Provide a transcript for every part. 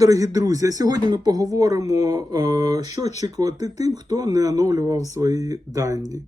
дорогі друзі! Сьогодні ми поговоримо, е, що очікувати тим, хто не оновлював свої дані.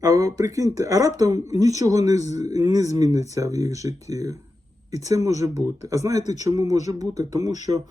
А прикиньте, а раптом нічого не, не зміниться в їх житті. І це може бути. А знаєте, чому може бути? Тому що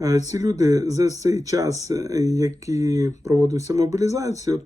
е, ці люди за цей час, е, які проводився мобілізацію,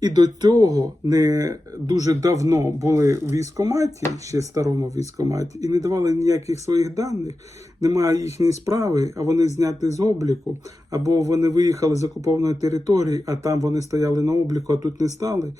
і до того не дуже давно були в військкоматі, ще старому військкоматі, і не давали ніяких своїх даних, немає їхньої справи, а вони зняті з обліку, або вони виїхали з окупованої території, а там вони стояли на обліку, а тут не стали.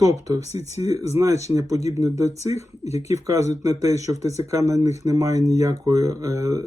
Тобто всі ці значення подібні до цих, які вказують на те, що в ТЦК на них немає ніякої, е,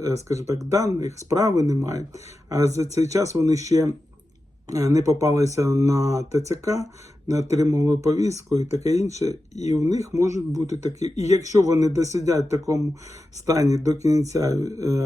е, скажімо так, даних, справи немає. А за цей час вони ще е, не попалися на ТЦК, не отримували повістку і таке інше. І в них можуть бути такі. І якщо вони досидять в такому стані до кінця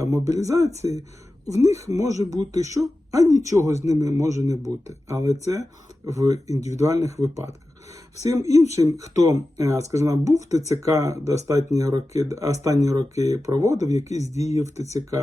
мобілізації, в них може бути що? А нічого з ними може не бути. Але це в індивідуальних випадках. Всім іншим, хто, е, скажімо, був в ТЦК останні роки, останні роки проводив якісь дії в ТЦК,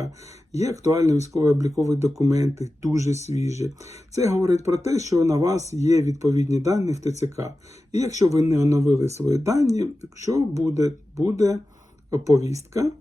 є актуальні військово-облікові документи, дуже свіжі. Це говорить про те, що на вас є відповідні дані в ТЦК. І якщо ви не оновили свої дані, що буде? Буде повістка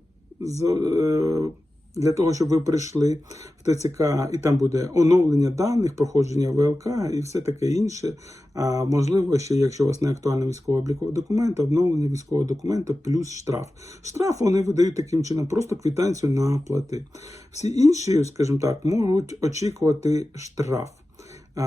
з, е, для того, щоб ви прийшли в ТЦК, і там буде оновлення даних, проходження ВЛК і все таке інше. А можливо, ще якщо у вас не актуальна військово облікова документа, обновлення військового документу плюс штраф. Штраф вони видають таким чином, просто квитанцію на плати. Всі інші, скажімо так, можуть очікувати штраф.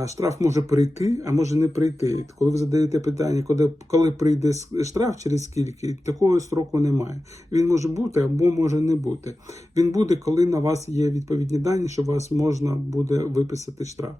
Штраф може прийти, а може не прийти. Коли ви задаєте питання, коли, коли прийде штраф, через скільки, такого строку немає. Він може бути або може не бути. Він буде, коли на вас є відповідні дані, що вас можна буде виписати штраф.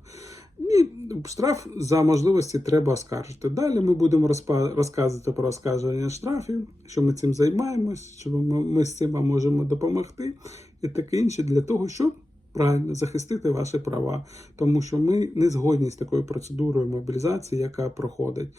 І штраф за можливості треба оскаржити. Далі ми будемо розказувати про оскарження штрафів, що ми цим займаємось, що ми з цим можемо допомогти, і таке інше для того, щоб правильно захистити ваші права, тому що ми не згодні з такою процедурою мобілізації, яка проходить,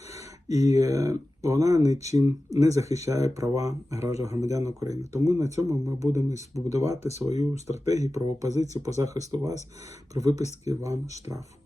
і е, вона нічим не захищає права громадян України. Тому на цьому ми будемо збудувати свою стратегію, правопозицію по захисту вас при виписці вам штрафу.